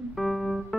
嗯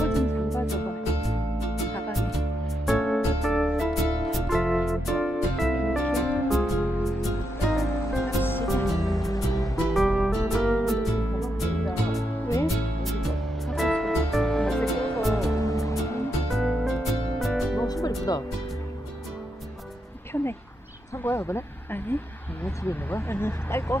집에 있는 거야? 딸 거?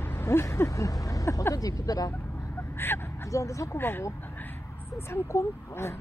어쩐지 이쁘더라. 부자한테 상콤하고. 상콤? 어.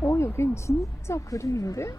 어 여긴 진짜 그림인데?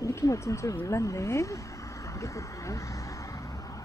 이렇게 멋진 줄 몰랐네 뭐야?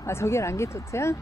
아 저게 랑게토트야?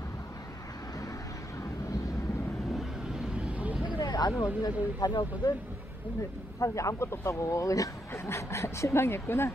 우리 최근에 아는 언니가 저기 다녀왔거든? 근데 사실 아무것도 없다고. 그냥 실망했구나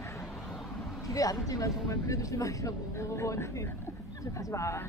집에 안 있지만 정말 그래도 실망이라고. 좀 가지 마.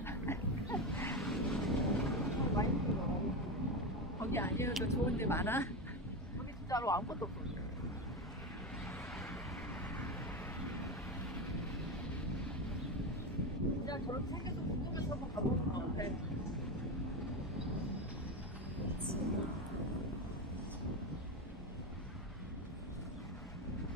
많이 힘들어. 거기 아니어도 좋은 데 많아? 여기 진짜로 아무것도 없어. 진짜 저렇게 생겨서 궁금해서 한번 거같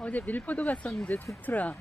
어제 밀포도 갔었는데 좋더라.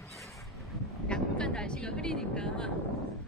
약간 날씨가 흐리니까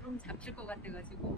구름 잡힐 것 같아가지고.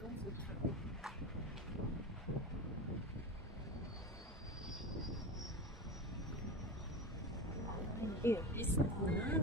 너무 좋더라. 이게 여기 있었구나.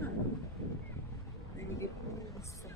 난 이게 있어.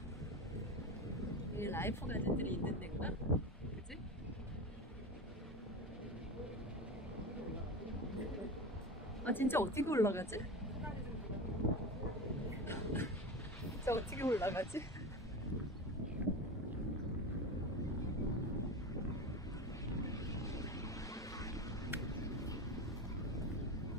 여기 라이프 가든들이 있는 데인가? 그지? 아 진짜 어떻게 올라가지? 진짜 어떻게 올라가지?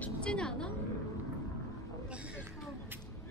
춥지는 않아?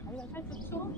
아니가 살짝 추워?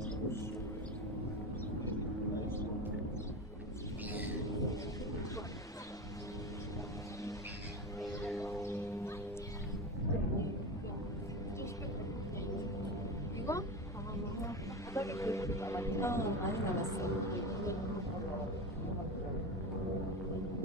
이거? 바닥에 그물이 남았지. 어 많이 남았어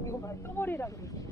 이거 말 떠버리라 그러지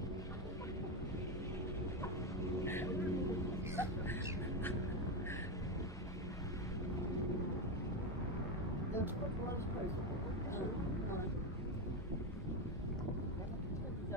내가 그거 좋아하는 신발 있었거든. 디자인에 사람들이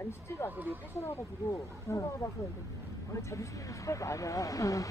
많이 쉽지가 않아. 이게 뺏어나가지고 뺏어나가서 원래 자주 신는 신발도 아니야. 응,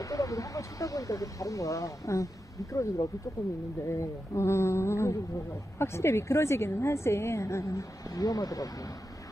어쩌다 보니 한번 신다 보니까 이게 다른 거야. 응. 미끄러지더라고 조금 있는데. 음, 확실히 미끄러지기는 하지. 응. 위험하더라고.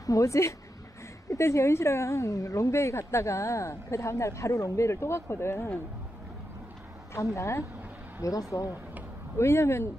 뭐지? 그때 재현 씨랑 롱베이 갔다가 그 다음날 바로 롱베이를 또 갔거든. 다음날. 왜 갔어? 왜냐면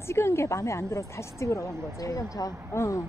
찍은 게 마음에 안 들어서 다시 찍으러 간 거지. 8년 차. 어.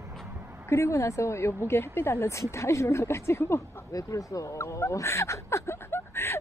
그리고 나서 요 목에 햇빛 알러지 다 일어나가지고. 왜 그랬어?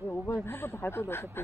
왜 오반에서 한번더갈 건데 어차피.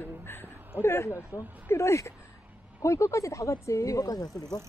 어디까지 갔어? 그러니까. 거의 끝까지 다 갔지. River까지 갔어, River?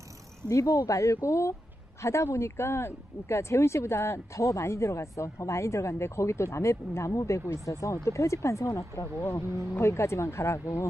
River 말고 가다 보니까 그러니까 재훈 씨보다 더 많이 들어갔어. 더 많이 들어갔는데 거기 또 나무, 나무 베고 있어서 또 표지판 세워놨더라고. 음. 거기까지만 가라고.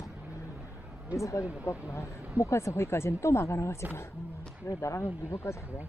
리버까지 못 갔구나. 못 가서 거기까지는 또 막아놔가지고. 음, 그래, 나랑은 리버까지 가자.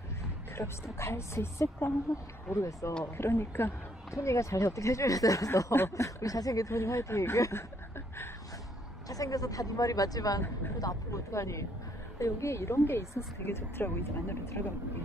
그럽시다. 갈 수 있을까? 모르겠어. 그러니까. 토니가 잘 어떻게 해줘야 되겠어. 우리 잘생긴 토니 화이팅. 잘생겨서 다네 말이 맞지만, 그래도 아프고 어떡하니. 근데 여기 이런 게 있어서 되게 좋더라고. 이제 안으로 들어가보기.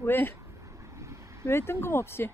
왜? 왜 뜬금없이?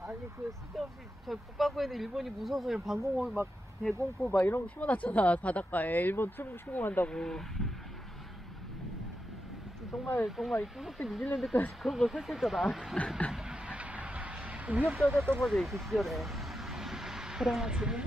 아니, 그 쓸데없이 저 북방구에는 일본이 무서워서 방공호 막 대공포 막 이런 거 심어놨잖아, 바닷가에. 일본 출국, 출국한다고. 정말 정말 이 중국도 뉴질랜드까지 그런 거 설치했잖아. 위협적이었던 거지 그 시절에. 그러나 지금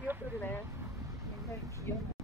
위협적이네. 옛날 기억.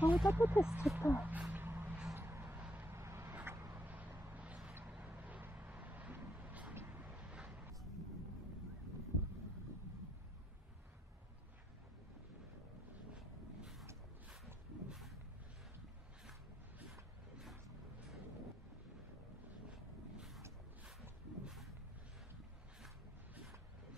아, 따뜻해서 좋다.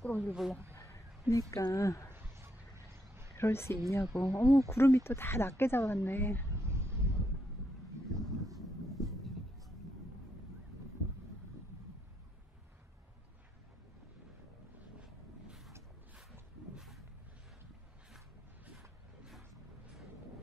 그런 줄 몰라. 그러니까 그럴 수 있냐고. 어머 구름이 또 다 낮게 잡았네.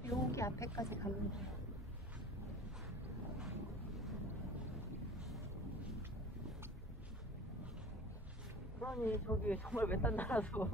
여기 앞에까지 돼. 그러니 저기 정말 외딴 나라서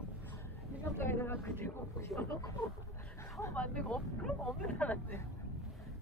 그 대국 부셔놓고 처음 만들고 없, 그런 거 없는 나라인데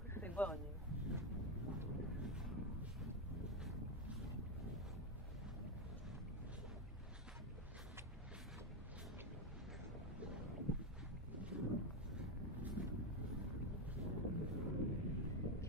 그렇게 된 거야 언니.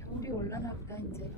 겨울이 올라나 보다 이제.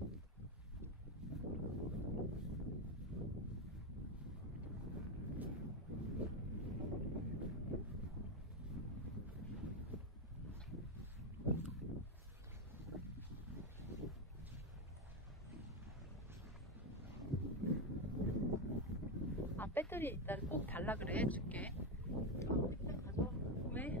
아 배터리 일단 꼭 달라 그래 줄게. 어, 일단 가져. 왜?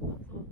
없어.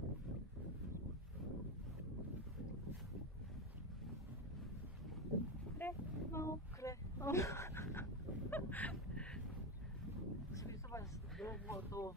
그래. 어 그래. 어. 집에 있어봐 너뭐또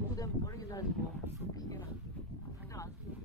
오후되면 버리기도 하고 기계나 당장 안 쓰고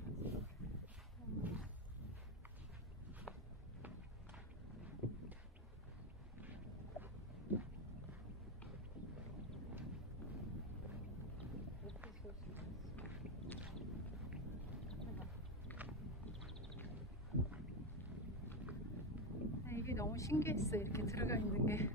아, 이게 너무 신기했어 이렇게 들어가 있는 게.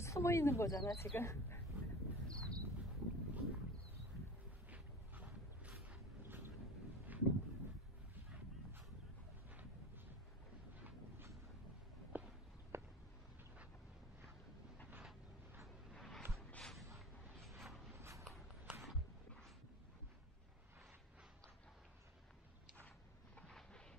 숨어 있는 거잖아 지금.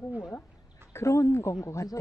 방공호야? 그런 건 것 같아.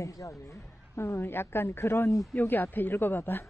어, 약간 그런 여기 앞에 읽어봐봐.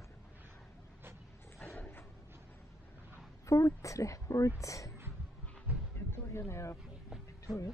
Fort래, Fort. Victorian Era 빅토리아?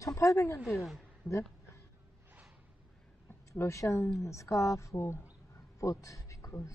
1800년대인데? Russian Scare Fort because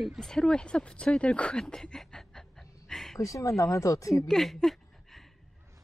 이- 새로 해서 붙여야 될 것 같아. 글씨만 남아도 어떻게 믿어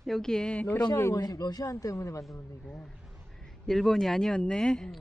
여기에 그런 게 러시안 있네. 러시안 때문에 만든 건데 이거 일본이 아니었네. 응.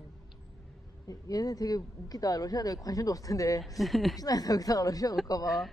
얘- 얘네 되게 웃기다. 러시아에 관심도 없을 텐데. 혹시나 해서 여기다가 러시아 올까봐.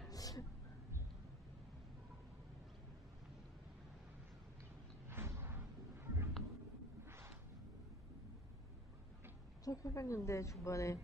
철폐했는데 중반에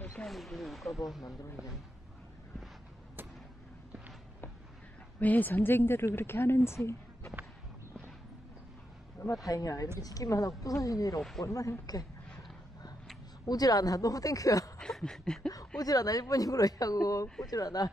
러시아인들이 올까봐 만들었는 거야. 왜 전쟁들을 그렇게 하는지. 얼마나 다행이야. 이렇게 지키만 하고 부서지는 일 없고 얼마나 행복해. 오질 않아. 너무 땡큐야. 오질 않아. 일본이고 러시아고 오질 않아.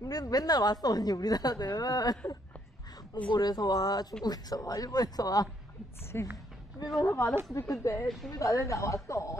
우리 맨날 왔어 언니 우리 나라는. 몽골에서 와, 중국에서 와, 일본에서 와. 그치. 준비만 많았으면 좋겠는데 준비도 안 했는데 왔어.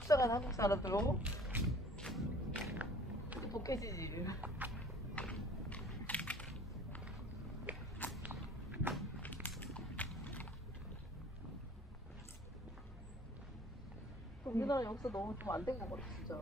속상한 한국 사람들 로 독해지지. 우리나라 역사 너무 좀 안 된 것 같아 진짜.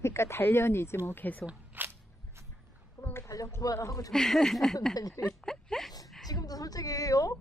그러니까 단련이지 뭐 계속. 거 단련 그만하고 좀. 지금도 솔직히 어?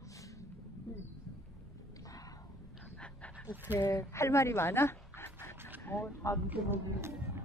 이렇게 할 말이 많아? 어, 다 보지.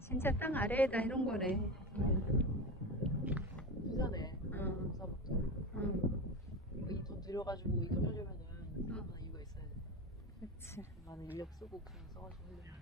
진짜 땅 아래에다 해놓은 거네. 비싸네. 응. 사먹자. 응. 이돈 들여가지고 이거 하려면은 이유가 있어야 돼. 그치. 많은 인력 쓰고 그냥 써가지고 하려면.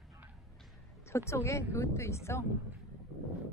저쪽에 그것도 있어.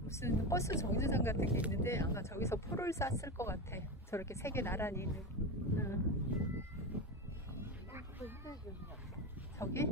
무슨 버스 정류장 같은 게 있는데 아마 저기서 포를 쌌을 것 같아. 저렇게 세 개 나란히 있는. 응. 저기?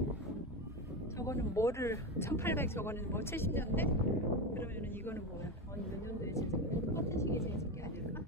저거는 뭐를 1800 저거는 뭐 70년대? 그러면은 이거는 뭐야? 어느 몇 년도에 제작? 똑같은 시기에 제작한 게 아닐까?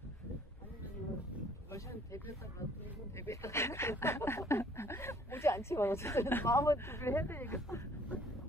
아니면 러시아는 대비했다가 일본 대비했다가 오지 않지만 어쨌든 마음은 준비를 해야 되니까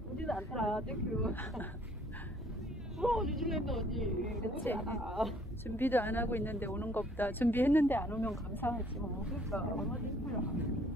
오지는 않더라 thank you 부러워 뉴질랜드 언니 그치. 오지 않아 준비도 안 하고 있는데 오는 것보다 준비했는데 안 오면 감사하지 뭐. 그러니까 얼마나 thank you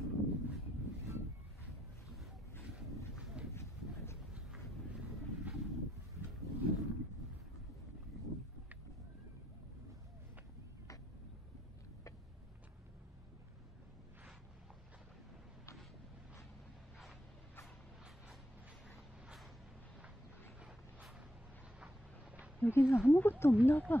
여기는 아무것도 없나 봐.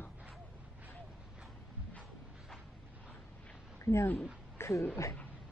그냥 그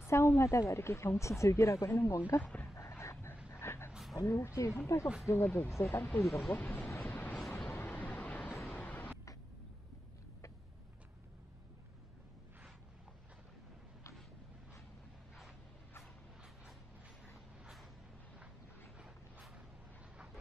싸움하다가 이렇게 경치 즐기라고 해놓은 건가? 언니 혹시 38석 구경 간적 있어요? 땅굴 이런 거?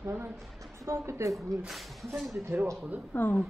나는 초등학교 때 거기 선생님들 데려갔거든? 어.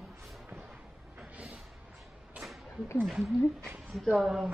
여기 없네? 진짜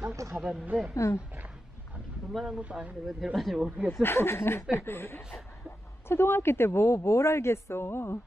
땅굴 가봤는데 응. 웬만한 것도 아닌데 왜 데려갔는지 모르겠어 초등학교 때 뭐, 뭘 알겠어.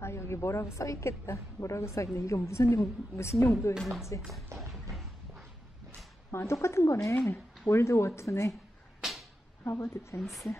아, 여기 뭐라고 써있겠다. 뭐라고 써있네. 이건 무슨 용, 무슨 용도였는지. 아, 똑같은 거네. 월드워투네. 하버드 펜스.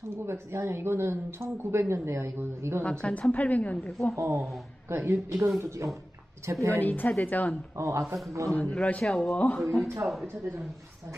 1900, 아니야, 이거는 1900년대야, 이거는. 이거는. 제- 1800년대고. 어, 그니까, 일, 이거는 또, 어, 재팬. 이건 2차 대전. 어, 아까 어, 그거는. 러시아 워. 1차, 1차 대전 비슷한.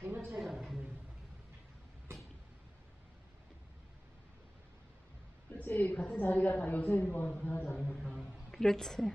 100년 차이가 나네. 그치, 같은 자리가 다 요새 있는 건 변하지 않으니까. 그렇지.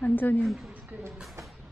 완전히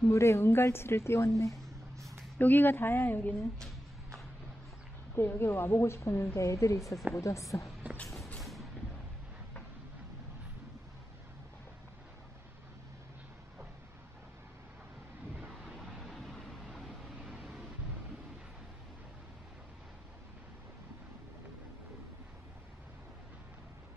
물에 은갈치를 띄웠네. 여기가 다야, 여기는. 근데 여기 와보고 싶었는데 애들이 있어서 못 왔어.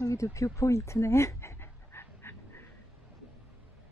여기도 뷰 포인트네.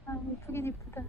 아, 이쁘긴 이쁘다.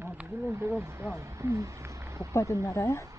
아, 뉴질랜드가 진짜 음, 복 받은 나라야?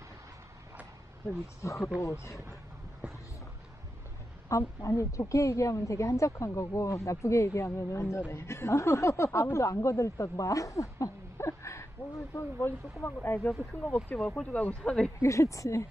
아, 아니, 좋게 얘기하면 되게 한적한 거고, 나쁘게 얘기하면은 안전해. 아무도 안 거들떡 봐. 오늘 저기 멀리 조그만 거, 아니 저기 큰거 먹지 뭐 호주 가고 전에. 그렇지.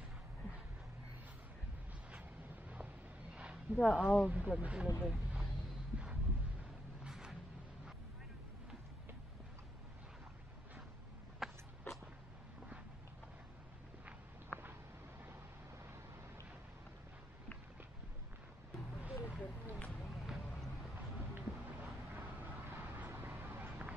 진짜 아우 진짜 뉴질랜드.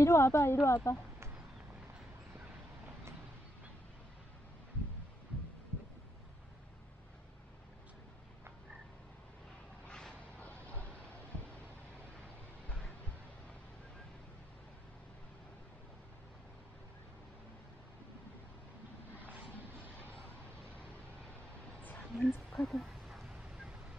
이리 와봐, 이리 와봐.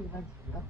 일반 집인가?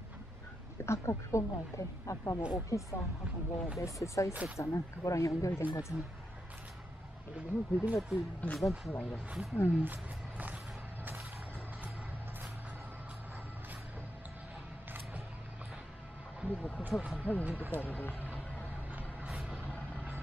아까 그건 것 같아. 아까 뭐 오피서하고 뭐 메스 써 있었잖아. 그거랑 연결된 거잖아. 무슨 빌딩 같지 무슨 일반 집은 아니겠지? 응. 근데 뭐 그렇다고 간판이 있는 것도 아니고.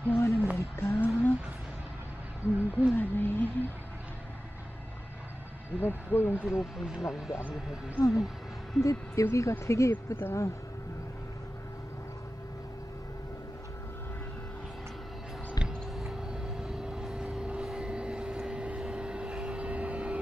뭐 하는 걸까? 궁금하네. 일반 주거 용지로 보이진 않는데 아무리 봐도. 어, 근데 여기가 되게 예쁘다.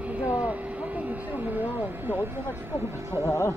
진짜 한국 위치로 보면 진짜 어디서나 축하도 같아요.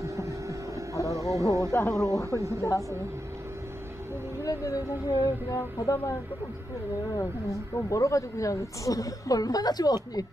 바다로 오고 땅으로 오고 진짜. 근데 뉴질랜드는 사실 그냥 바다만 조금 응. 너무 멀어가지고 그냥 얼마나 좋아 언니.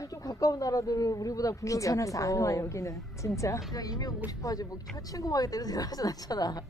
여기 좀 가까운 나라들은 우리보다 분명히 귀찮아서 안 와, 여기는. 진짜. 그냥 이미 오고 싶어 하지 뭐 차- 친구 가게 되는 생각하진 않잖아.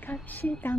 갑시다.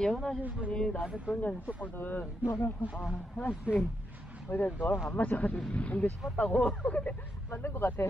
예언하신 분이 나한테 그런 얘기 했었거든. 뭐라고? 아, 하나님이 우리가 너랑 안 맞아가지고 옮겨 심었다고. 근데 맞는 것 같아.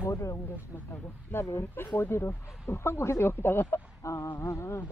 뭐를 옮겨 심었다고? 나를. 어디로? 한국에서 여기다가. 아, 아,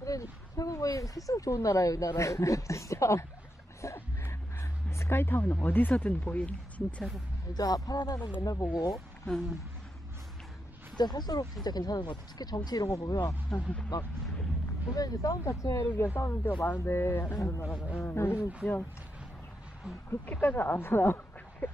그래, 생각해보니 세상 좋은 나라야, 이 나라. 진짜. 아. 스카이타운은 어디서든 보이네, 진짜로. 진짜 파라다는 맨날 보고. 응. 진짜 살수록 진짜 괜찮은 것 같아. 특히 정치 이런 거 보면. 응. 보면 이제 싸움 자체를 위해 싸우는 데가 많은데, 다른 응. 나라는. 응. 여기는 그냥, 그렇게까지는 안. 그렇게.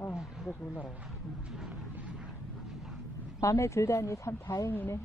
아, 진짜 좋은 나라야. 마음에 들다니 참 다행이네.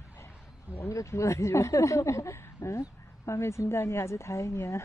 뭐 언니가 준건 아니지만. 응? 마음에 든다니 아주 다행이야.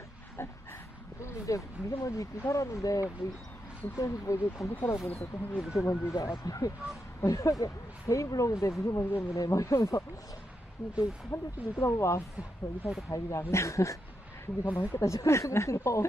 저는 이제 미세먼지 입고 살았는데, 뭐, 인터넷에 뭐 이게 검색하다 보니까 또 한국에 미세먼지가, 되게 개인 블로그인데 미세먼지 때문에 막 이러면서, 또 한두 씩 읽더라고, 와, 여기 살니까 다행이네, 안 했는데. 여기 가만 했겠다, 생각 들어.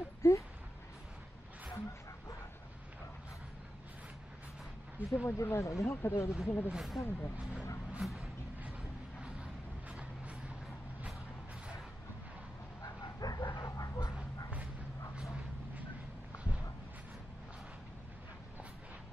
미세먼지만 언니 한국 가더라도 미세먼지 잘 피하는 거야.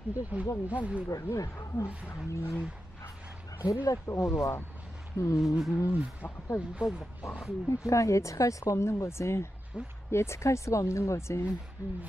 이게 점점 이상 기후더니 음, 게릴라성으로 와. 음. 아, 갑자기 우박이 막 팍. 그러니까 예측할 수가 없는 거지. 응? 예측할 수가 없는 거지. 음.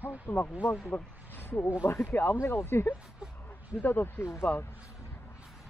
한국도 막 우박이 막 오고 막 이렇게 아무 생각 없이 느닷없이 우박.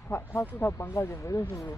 과, 과수 다 망가지고 뭐 이런 식으로.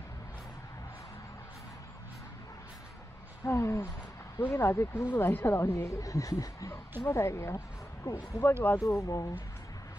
아휴, 여기는 아직 그 정도는 아니잖아, 언니. 정말 다행이야. 그 우박이 와도 뭐,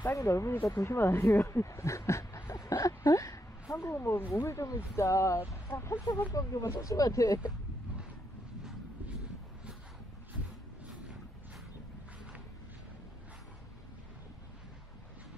땅이 넓으니까 도시만 아니면. 한국은 뭐, 몸을 좀 진짜, 한 8천 정도만 써주면 돼.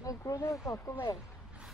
난 그런 생각도 가끔 해.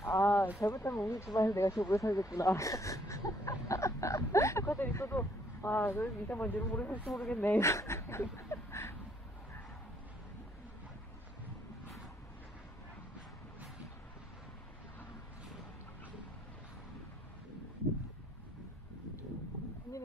아, 잘못하면 우리 집안에서 내가 제일 오래 살겠구나. 그것들 있어도, 아, 너 미세먼지를 오래 살지 모르겠네.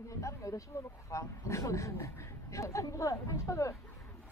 그냥 다른 여기다 심어놓고 가. 상천을, 상천을,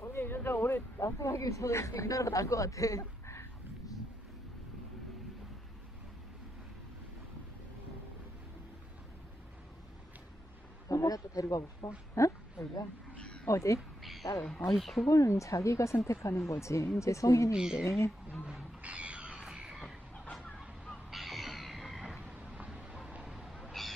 언니 유전자가 오래 납품하기 위해서는 지금 이나라가 나을 것 같아. 우리가 또 데리고 가고 싶어? 응? 우리가? 어디? 딸을. 아이, 그거는 자기가 선택하는 거지. 이제 그치. 성인인데.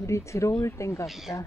물이 들어올 땐가 보다.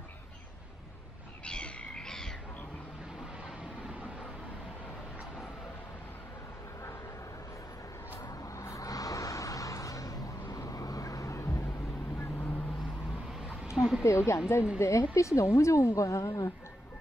아, 그때 여기 앉아있는데 햇빛이 너무 좋은 거야.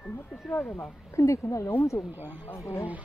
햇빛 싫어하잖아. 근데 그날 너무 좋은 거야. 아, 그래?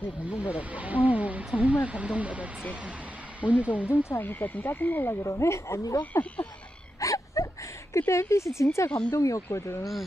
되게 감동받았어. 어, 정말 감동받았지. 오늘 저 우중차 하니까 좀 짜증날라 그러네. 언니가? 그때 햇빛이 진짜 감동이었거든.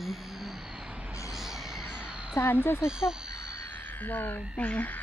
자, 앉아서 쉬어. 고마워. 어.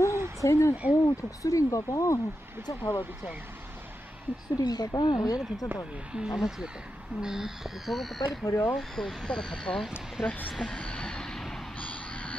어, 쟤는, 어, 독수리인가 봐. 미청 봐봐, 미청. 독수리인가 봐. 어, 얘는 괜찮다, 언니. 음. 안 맞히겠다. 음, 거 빨리 버려. 그거 쓰다가 다쳐. 그럽시다.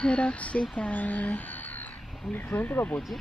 그럽시다. 언니 브랜드가 뭐지?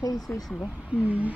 페이스윗인가? 음.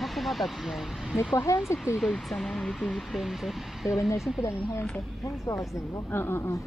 상큼하다, 그냥. 내 거 하얀색도 이거 있잖아. 여기 이 브랜드. 내가 맨날 신고 다니는 하얀색. 테니스와 같이 생긴 거? 어, 어, 어.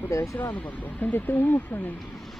그거 내가 싫어하는 건데. 근데 너무 편해.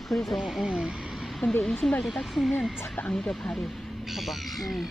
그래서, 어. 근데 이 신발도 딱 신으면 착 안겨, 발이. 봐봐. 응.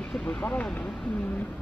밑에 뭘 깔아놨네? 음, 음, 편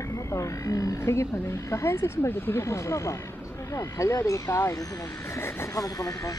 하다. 음, 되게 편해. 그 하얀색 신발도 되게 한번 편하거든. 신어봐. 신으면 달려야 되겠다, 이런 생각이. 잠깐만, 잠깐만, 잠깐만.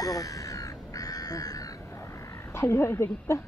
들어가. 달려야 되겠다?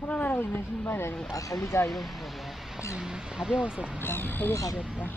편안하라고 입는 신발이 아니고, 아, 달리자, 이런 신발이야. 음, 가벼워서 좋다. 되게 가볍다.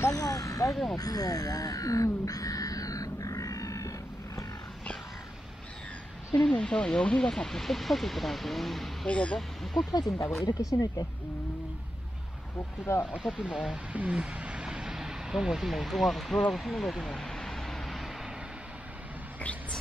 빨랑, 빨랑 같은 모양이야. 음. 신으면서 여기가 자꾸 꼽혀지더라고. 되게 뭐? 꼽혀진다고, 이렇게 신을 때. 음, 뭐, 그다, 어차피 뭐, 음. 그런 거지, 뭐, 운동하고, 그러라고 쓰는 거지, 뭐. 그렇지.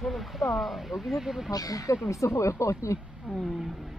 저 새는 크다. 여기 새들은 다 고기가 좀 있어 보여, 언니. 음.